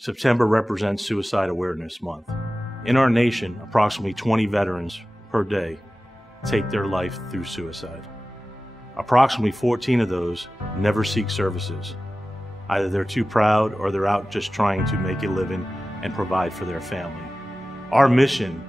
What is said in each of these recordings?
September represents Suicide Awareness Month. In our nation, approximately 20 veterans per day take their life through suicide. Approximately 14 of those never seek services. Either they're too proud or they're out just trying to make a living and provide for their family. Our mission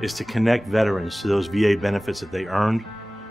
is to connect veterans to those VA benefits that they earned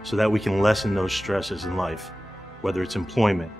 so that we can lessen those stresses in life, whether it's employment,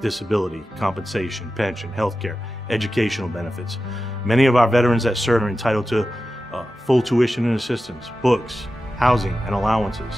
disability, compensation, pension, healthcare, educational benefits. Many of our veterans that serve are entitled to uh, full tuition and assistance, books, housing, and allowances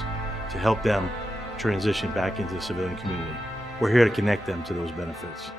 to help them transition back into the civilian community. We're here to connect them to those benefits.